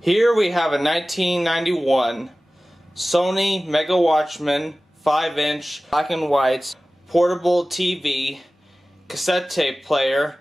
Here we have a 1991 Sony Mega Watchman 5 inch black and white portable TV, cassette tape player,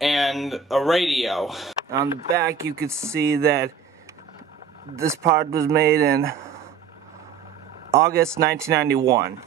and a radio. On the back you can see that this product was made in August 1991.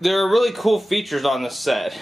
There are really cool features on this set.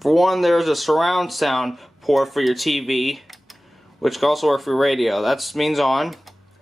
For one, there's a surround sound port for your TV, which also work for radio. That means on,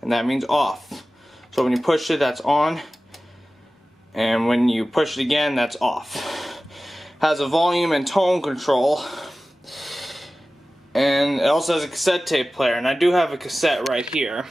and that means off. So when you push it, that's on, and when you push it again, that's off. Has a volume and tone control, and it also has a cassette tape player, and I do have a cassette right here.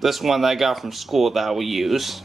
This one that I got from school that I will use.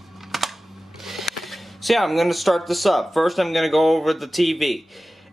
So yeah, I'm going to start this up. First I'm going to go over the TV.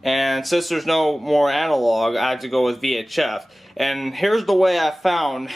And since there's no more analog, I have to go with VHF. And here's the way I found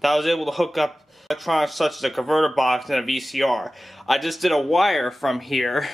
that I was able to hook up electronics such as a converter box and a VCR. I just did a wire from here,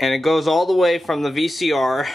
and it goes all the way from the VCR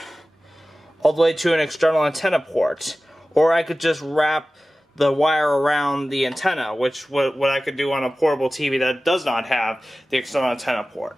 all the way to an external antenna port. Or I could just wrap the wire around the antenna, which what, what I could do on a portable TV that does not have the external antenna port.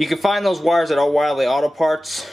You can find those wires at O'Reilly Auto Parts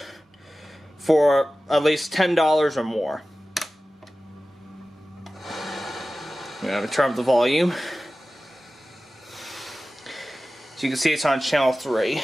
for at least $10 or more. I'm going to turn up the volume. So you can see it's on channel 3.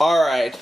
Alright.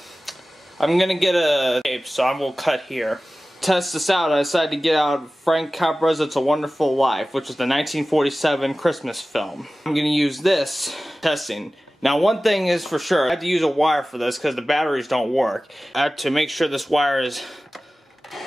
I'm gonna get a tape, so I will cut here. Test this out, I decided to get out Frank Capra's It's a Wonderful Life, which is the 1947 Christmas film. I'm gonna use this testing. Now one thing is for sure, I had to use a wire for this because the batteries don't work. I had to make sure this wire is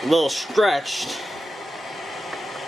a little stretched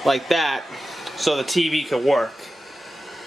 like that so the TV could work.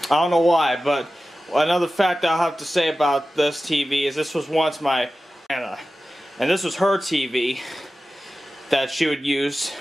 I don't know why, but another fact I'll have to say about this TV is this was once my Anna. And this was her TV that she would use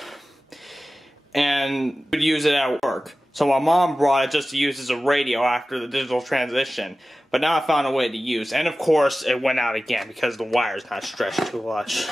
and would use it at work. So my mom brought it just to use as a radio after the digital transition. But now I found a way to use. And of course it went out again because the wire's not stretched too much.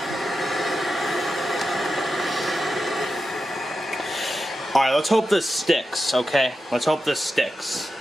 Alright, let's hope this sticks, okay? Let's hope this sticks.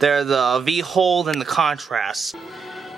There the V-hold and the contrast.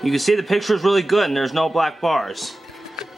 You can see the picture is really good and there's no black bars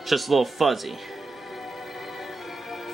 just a little fuzzy.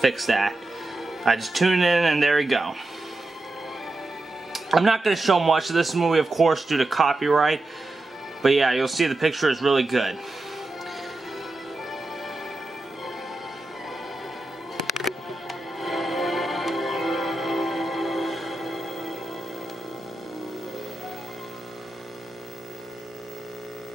Fix that. I just tune in and there we go. I'm not going to show much of this movie, of course, due to copyright. But yeah, you'll see the picture is really good.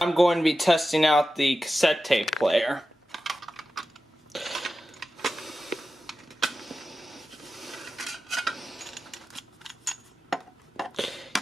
I'm going to be testing out the cassette tape player.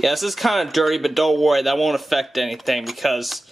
Yeah, this is kind of dirty, but don't worry, that won't affect anything because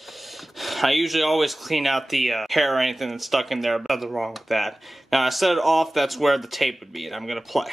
I usually always clean out the uh, hair or anything that's stuck in there, but nothing wrong with that. Now, I set it off, that's where the tape would be, and I'm going to play.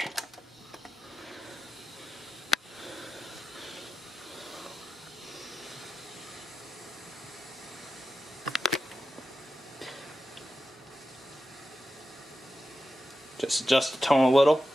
Just adjust the tone a little.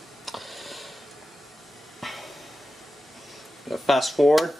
Uh, fast forward.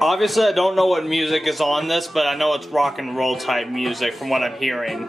Obviously, I don't know what music is on this, but I know it's rock and roll type music from what I'm hearing.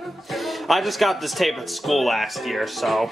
I just got this tape at school last year, so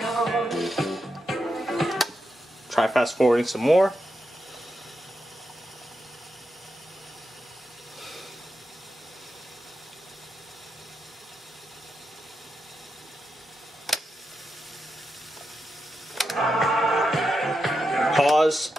try fast forwarding some more. Pause,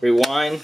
rewind.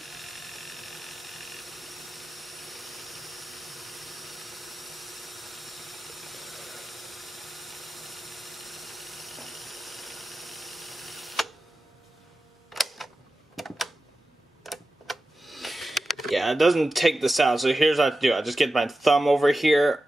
Yeah, it doesn't take the sound. So here's what I do. I just get my thumb over here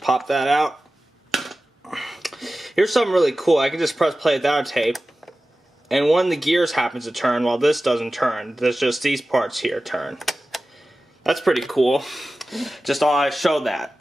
pop that out. Here's something really cool. I can just press play without tape. And one of the gears happens to turn while this doesn't turn. There's just these parts here turn. That's pretty cool. Just thought I'd show that.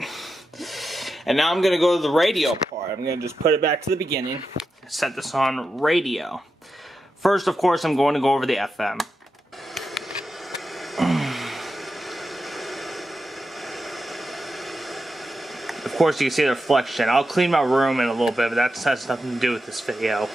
And now I'm going to go to the radio part. I'm going to just put it back to the beginning. Set this on radio. First, of course, I'm going to go over the FM. Of course, you can see the reflection. I'll clean my room in a little bit, but that has nothing to do with this video.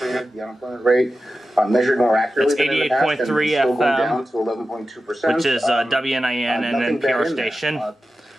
The unemployment rate uh, measured more accurately It's than in the past, and 88.3 still FM, down to 11.2%. Which is uh, Um, WNIN uh, and NPR station. Uh,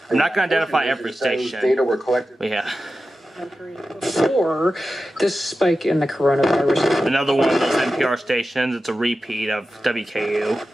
I'm not going to identify every station. Data were collected. But yeah, before this spike in the coronavirus. another one of those NPR stations. It's a repeat of WKU.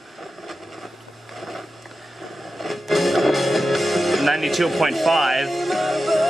92.5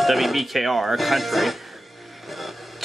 WBKR country.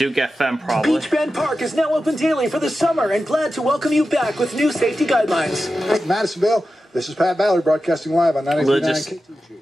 Duke FM probably. Beach Bend Park is now open daily for the summer and glad to welcome you back with new safety guidelines. Madisonville. This is Pat Ballard broadcasting live on 93.9 Religious- KTG.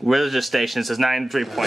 Religious station says 93.9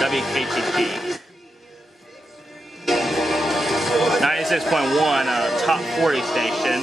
WKTP. 96.1 uh, top 40 station.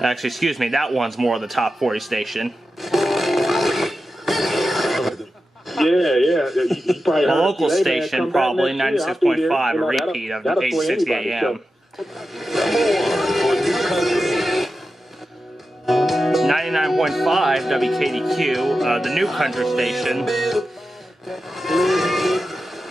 Actually, excuse me, that one's more of the top 40 station. Yeah, yeah. You, you probably A local Hey, man, station, come back probably next year. I'll be there. 96.5, a You know, repeat of that'll sway 860 anybody, AM. so. 99.5 WKDQ, uh, the new country station.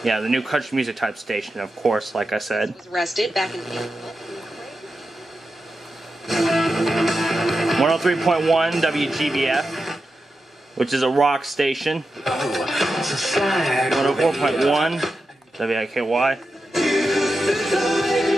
Yeah, the new country music type station, of course, like I said. was arrested back in 103.1 WGBF, which is a rock station. 104.1 WIKY.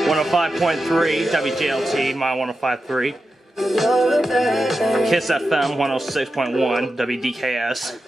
105.3 WJLT, my 105.3. Kiss FM 106.1 WDKS.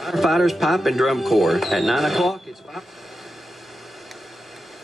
Firefighters Pop and Drum Corps. At 9 o'clock, it's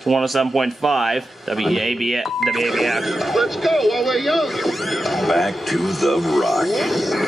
pop. 107.5 WABX. WABX. Let's go while we're young. Back to the rock.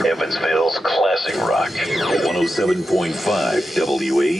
Evansville's classic rock. 107.5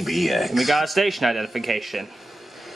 WABX. We got a station identification.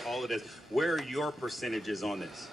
all it is. Where are your percentages on this?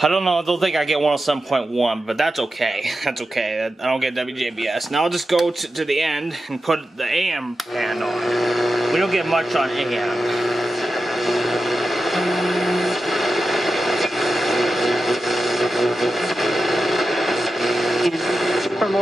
I don't know. I don't think I get 107.1, but that's okay. That's okay. I don't get WJBS. Now I'll just go to, to the end and put the AM band on. We don't get much on AM.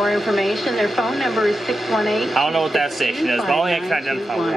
More information, their phone number is 618. I don't know what that station is, but only I can identify one.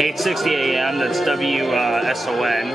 Eight sixty AM. That's W uh, S O N.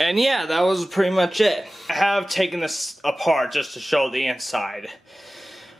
And yeah, that was pretty much it. Have taken this apart just to show the inside.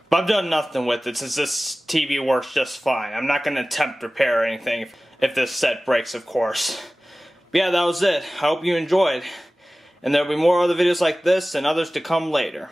But I've done nothing with it since this TV works just fine. I'm not going to attempt repair or anything if, if this set breaks, of course. But yeah, that was it. I hope you enjoyed. And there'll be more other videos like this and others to come later.